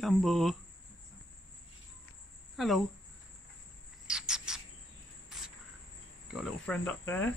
Jumbo. Hello. Got a little friend up there.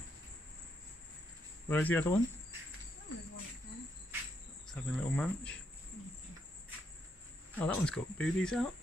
Where's the other one? It's having a little munch. Oh, that one's got boobies out.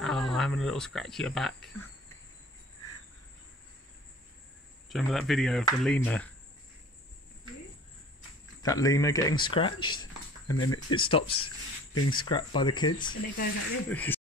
Oh, having a little scratchy back. Do you remember that video of the lemur? That lemur getting scratched, and then it, it stops being scrapped by the kids. And it goes like this.